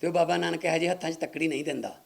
ਤੇ ਉਹ ਬਾਬਾ ਨਾਨਕ ਇਹੋ ਜਿਹੇ ਹੱਥਾਂ 'ਚ ਤੱਕੜੀ ਨਹੀਂ ਦਿੰਦਾ।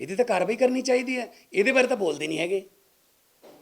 ਇਹਦੀ ਤਾਂ ਕਾਰਵਾਈ ਕਰਨੀ ਚਾਹੀਦੀ ਹੈ। ਇਹਦੇ ਬਾਰੇ ਤਾਂ ਬੋਲਦੇ ਨਹੀਂ ਹੈਗੇ।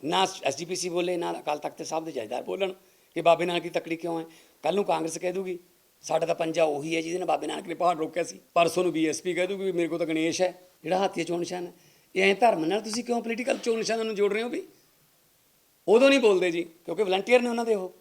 ਨਾ ਐਸਜੀਪੀਸੀ ਬੋਲੇ, ਨਾ ਅਕਾਲ ਤਖਤ ਸਾਹਿਬ ਦੇ ਜਥੇਦਾਰ ਬੋਲਣ ਕਿ ਬਾਬੇ ਨਾਨਕ ਦੀ ਤੱਕੜੀ ਕਿਉਂ ਹੈ। ਕੱਲ ਨੂੰ ਕਾਂਗਰਸ ਕਹਿ ਦੂਗੀ, ਸਾਡਾ ਤਾਂ ਪੰਜਾ ਉਹੀ ਹੈ ਜਿਹਦੇ ਨਾਲ ਬਾਬੇ ਨਾਨਕ ਨੇ ਪਹਾੜ ਰੋਕਿਆ ਸੀ। ਪਰਸੋਂ ਨੂੰ ਬੀਐਸਪੀ ਕਹਿ ਦੂਗੀ ਵੀ ਮੇਰੇ ਕੋਲ ਤਾਂ ਗਣੇਸ਼ ਹੈ। ਜਿਹੜਾ ਹਾਥੀ ਚੋਣ ਨਿਸ਼ਾਨ ਹੈ। ਇਹ ਐਂ ਧਰਮ ਨਾਲ ਤੁਸੀਂ ਕਿਉਂ ਪੋਲੀਟੀਕਲ ਚੋਣ ਨਿਸ਼ਾਨਾਂ ਨੂੰ ਜੋੜ ਰਹੇ ਹੋ ਵੀ? ਉਦੋਂ ਨਹੀਂ ਬੋਲਦੇ ਜੀ, ਕਿਉਂਕਿ ਵਲੰਟੀਅਰ ਨੇ ਉਹਨਾਂ ਦੇ ਉਹ।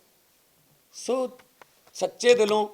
ਸੋ ਸੱਚੇ ਦਿਲੋਂ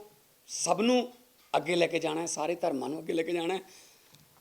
ਸਭ ਨੂੰ ਅੱਗੇ ਲੈ ਕੇ ਜਾਣਾ ਹੈ, ਸਾਰੇ ਧਰਮਾਂ ਨੂੰ ਅੱਗੇ ਲੈ ਕੇ ਜਾਣਾ ਹੈ।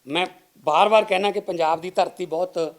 ਮੈਂ ਬਾਰ-ਬਾਰ ਕਹਿਣਾ ਕਿ ਪੰਜਾਬ ਦੀ ਧਰਤੀ ਬਹੁਤ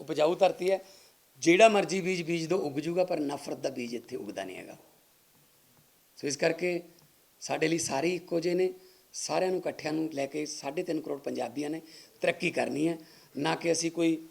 ਉਪਜਾਊ ਧਰਤੀ ਹੈ। ਜਿਹੜਾ ਮਰਜ਼ੀ ਬੀਜ ਬੀਜ ਦੋ, ਉੱਗ ਜੂਗਾ, ਪਰ ਨਫ਼ਰਤ ਦਾ ਬੀਜ ਇੱਥੇ ਉੱਗਦਾ ਨਹੀਂ ਹੈਗਾ। ਸੋ ਇਸ ਕਰਕੇ ਸਾਡੇ ਲਈ ਸਾਰੇ ਇੱਕੋ ਜਿਹੇ ਨੇ। ਸਾਰਿਆਂ ਨੂੰ, ਇਕੱਠਿਆਂ ਨੂੰ ਲੈ ਕੇ 3.5 ਕਰੋੜ ਪੰਜਾਬੀਆਂ ਨੇ ਤਰੱਕੀ ਕਰਨੀ ਹੈ। ਨਾ ਕਿ ਅਸੀਂ ਕੋਈ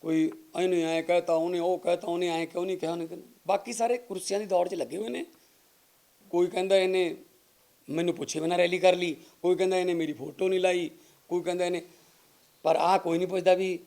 ਕੋਈ ਇਹਨੇ ਐ ਕਹਤਾ, ਉਹਨੇ ਉਹ ਕਹਤਾ, ਉਹਨੇ ਐ ਕਿਉਂ ਨਹੀਂ ਕਿਹਾ, ਉਹਨੇ ਕਿਹਾ। ਬਾਕੀ ਸਾਰੇ ਕੁਰਸੀਆਂ ਦੀ ਦੌੜ 'ਚ ਲੱਗੇ ਹੋਏ ਨੇ। ਕੋਈ ਕਹਿੰਦਾ ਇਹਨੇ ਮੈਨੂੰ ਪੁੱਛੇ ਬਿਨਾਂ ਰੈਲੀ ਕਰ ਲਈ। ਕੋਈ ਕਹਿੰਦਾ ਇਹਨੇ ਮੇਰੀ ਫੋਟੋ ਨਹੀਂ ਲਾਈ, ਕੋਈ ਕਹਿੰਦਾ ਇਹਨੇ ਪਰ ਆਹ ਕੋਈ ਨਹੀਂ ਪੁੱਛਦਾ ਵੀ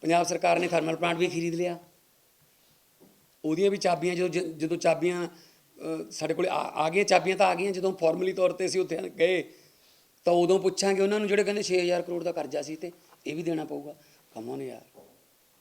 ਪੰਜਾਬ ਸਰਕਾਰ ਨੇ ਥਰਮਲ ਪਲਾਂਟ ਵੀ ਖਰੀਦ ਲਿਆ। ਉਹਦੀਆਂ ਵੀ ਚਾਬੀਆਂ ਜਦੋਂ ਜ- ਜਦੋਂ ਚਾਬੀਆਂ ਸਾਡੇ ਕੋਲ ਆ ਆ ਗਈਆਂ, ਚਾਬੀਆਂ ਤਾਂ ਆ ਗਈਆਂ। ਜਦੋਂ ਫਾਰਮਲੀ ਤੌਰ ਤੇ ਅਸੀਂ ਉੱਥੇ ਗਏ, ਤਾਂ ਉਦੋਂ ਪੁੱਛਾਂਗੇ ਉਹਨਾਂ ਨੂੰ ਜਿਹੜੇ ਕਹਿੰਦੇ 6000 ਕਰੋੜ ਦਾ ਕਰਜ਼ਾ ਸੀ ਤੇ ਇਹ ਵੀ ਦੇਣਾ ਪਊਗਾ। ਕਮੋਨ ਯਾਰ।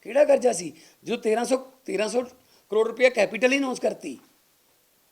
ਕਿਹੜਾ ਕਰਜ਼ਾ ਸੀ? ਜਦੋਂ 1300 1300 ਕਰੋੜ ਰੁਪਏ ਕੈਪੀਟਲ ਹੀ ਅਨਾਉਂਸ ਕਰਤੀ,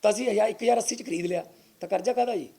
ਤਾਂ ਅਸੀਂ 1080 ਚ ਖਰੀਦ ਲਿਆ। ਤਾਂ ਕਰਜ਼ਾ ਕਾਹਦਾ ਜੀ?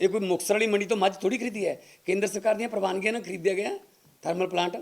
ਇਹ ਕੋਈ ਮੁਕਤਸਰ ਵਾਲੀ ਮੰਡੀ ਤੋਂ ਮੱਝ ਥੋੜੀ ਖਰੀਦੀ ਹੈ? ਕੇਂਦਰ ਸਰਕਾਰ ਦੀਆਂ ਪ੍ਰਵਾਨਗੀਆਂ ਨਾਲ ਖਰੀਦਿਆ ਗਿਆ ਥਰਮਲ ਪਲਾਂਟ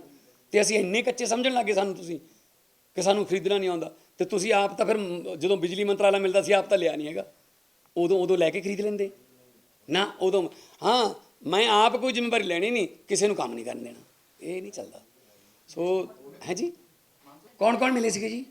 ਤੇ ਅਸੀਂ ਇੰਨੇ ਕੱਚੇ ਸਮਝਣ ਲੱਗੇ ਸਾਨੂੰ ਤੁਸੀਂ ਕਿ ਸਾਨੂੰ ਖਰੀਦਣਾ ਨਹੀਂ ਆਉਂਦਾ। ਤੇ ਤੁਸੀਂ ਆਪ ਤਾਂ ਫਿਰ ਜਦੋਂ ਬਿਜਲੀ ਮੰਤਰਾਲਾ ਮਿਲਦਾ ਸੀ, ਆਪ ਤਾਂ ਲਿਆ ਨਹੀਂ ਹੈਗਾ। ਉਦੋਂ ਉਦੋਂ ਲੈ ਕੇ ਖਰੀਦ ਲੈਂਦੇ। ਨਾ, ਉਦੋਂ ਹਾਂ, ਮੈਂ ਆਪ ਕੋਈ ਜ਼ਿੰਮੇਵਾਰੀ ਲੈਣੀ ਨਹੀਂ, ਕਿਸੇ ਨੂੰ ਕੰਮ ਨਹੀਂ ਕਰਨ ਦੇਣਾ। ਇਹ ਨਹੀਂ ਚੱਲਦਾ। ਸੋ, ਹੈ ਜੀ? ਕੌਣ ਕੌਣ ਮਿਲੇ ਸੀਗੇ ਜੀ?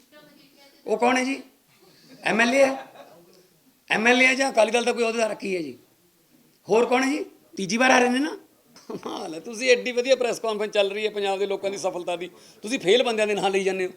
ਉਹ ਕੌਣ ਹੈ ਜੀ? ਐਮਐਲਏ ਹੈ? ਐਮਐਲਏ ਹੈ ਜਾਂ ਅਕਾਲੀ ਦਲ ਦਾ ਕੋਈ ਅਹੁਦੇਦਾਰ? ਰੱਖੀ ਹੈ ਜੀ? ਹੋਰ ਕੌਣ ਹੈ ਜੀ? ਤੀਜੀ ਵਾਰ ਆ ਰਹੇ ਨੇ ਨਾ? ਕਮਾਲ ਹੈ, ਤੁਸੀਂ ਐਡੀ ਵਧੀਆ ਪ੍ਰੈਸ ਕਾਨਫਰੰਸ ਚੱਲ ਰਹੀ ਹੈ ਪੰਜਾਬ ਦੇ ਲੋਕਾਂ ਦੀ ਸਫਲਤਾ ਦੀ। ਤੁਸੀਂ ਫੇਲ ਬੰਦਿਆਂ ਦੇ ਨਾਂ ਲਈ ਜਾਂਦੇ ਹੋ।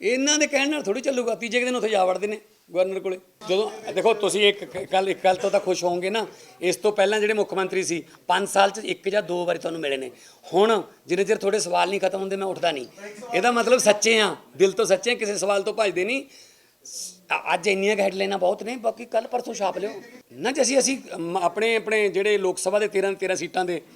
ਇਹਨਾਂ ਦੇ ਕਹਿਣ ਨਾਲ ਥੋੜੀ ਚੱਲੂਗਾ, ਤੀਜੇ ਕੁ ਦਿਨ ਉੱਥੇ ਜਾ ਵੜਦੇ ਨੇ ਗਵਰਨਰ ਕੋਲੇ। ਜਦੋਂ ਦੇਖੋ, ਤੁਸੀਂ ਇੱਕ ਕੱਲ ਇੱਕ ਗੱਲ ਤੋਂ ਤਾਂ ਖੁਸ਼ ਹੋਵੋਗੇ ਨਾ, ਇਸ ਤੋਂ ਪਹਿਲਾਂ ਜਿਹੜੇ ਮੁੱਖ ਮੰਤਰੀ ਸੀ 5 ਸਾਲ ਚ ਇੱਕ ਜਾਂ ਦੋ ਵਾਰੀ ਤੁਹਾਨੂੰ ਮਿਲੇ ਨੇ। ਹੁਣ ਜਿੰਨੇ ਚਿਰ ਤੁਹਾਡੇ ਸਵਾਲ ਨਹੀਂ ਖਤਮ ਹੁੰਦੇ, ਮੈਂ ਉੱਠਦਾ ਨਹੀਂ। ਇਹਦਾ ਮਤਲਬ ਸੱਚੇ ਆ, ਦਿਲ ਤੋਂ ਸੱਚੇ ਕਿਸੇ ਸਵਾਲ ਤੋਂ ਭੱਜਦੇ ਨਹੀਂ। ਅ- ਅੱਜ ਇੰਨੀਆਂ ਹੈਡਲਾਈਨਾਂ ਬਹੁਤ ਨੇ, ਬਾਕੀ ਕੱਲ ਪਰਸੋਂ ਛਾਪ ਲਿਓ। ਨਾ ਜੇ ਅਸੀਂ ਅਸੀਂ ਅਮ, ਆਪਣੇ ਆਪਣੇ ਜਿਹੜੇ ਲੋਕ ਸਭਾ ਦੇ 13 13 ਸੀਟਾਂ ਦੇ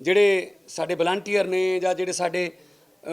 ਜਿਹੜੇ ਸਾਡੇ ਵਲੰਟੀਅਰ ਨੇ ਜਾਂ ਜਿਹੜੇ ਸਾਡੇ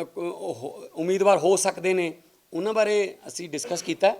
ਅ, ਕ- ਉਹ ਉਮੀਦਵਾਰ ਹੋ ਸਕਦੇ ਨੇ ਉਹਨਾਂ ਬਾਰੇ ਅਸੀਂ ਡਿਸਕਸ ਕੀਤਾ।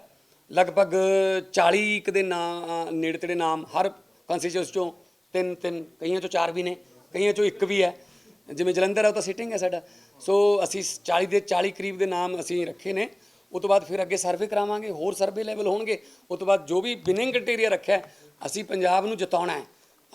ਲਗਭਗ 40 ਕੁ ਦੇ ਨਾਂ ਨੇੜੇ ਤੇੜੇ ਨਾਮ ਹਰ ਕੰਸਟੀਚੁਐਂਸ ਚੋਂ ਤਿੰਨ ਤਿੰਨ ਕਈਆਂ ਚੋਂ ਚਾਰ ਵੀ ਨੇ ਕਈਆਂ ਚੋਂ ਇੱਕ ਵੀ ਹੈ। ਜਿਵੇਂ ਜਲੰਧਰ ਹੈ ਉਹ ਤਾਂ ਸਿਟਿੰਗ ਹੈ ਸਾਡਾ। ਸੋ ਅਸੀਂ 40 ਦੇ 40 ਕਰੀਬ ਦੇ ਨਾਮ ਅਸੀਂ ਰੱਖੇ ਨੇ। ਉਹ ਤੋਂ ਬਾਅਦ ਫਿਰ ਅੱਗੇ ਸਰਵੇ ਕਰਾਵਾਂਗੇ, ਹੋਰ ਸਰਵੇ ਲੈਵਲ ਹੋਣਗੇ। ਉਹ ਤੋਂ ਬਾਅਦ ਜੋ ਵੀ ਵਿਨਿੰਗ ਕ੍ਰਾਈਟੇਰੀਆ ਰੱਖਿਆ ਅਸੀਂ ਪੰਜਾਬ ਨੂੰ ਜਿਤਾਉਣਾ ਹੈ।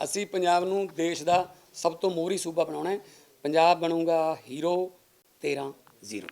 ਅਸੀਂ ਪੰਜਾਬ ਨੂੰ ਦੇਸ਼ ਦਾ ਸਭ ਤੋਂ ਮੋਹਰੀ ਸੂਬਾ ਬਣਾਉਣਾ ਹੈ। ਪੰਜਾਬ ਬਣੂਗਾ ਹੀਰੋ 13 ਜ਼ੀਰੋ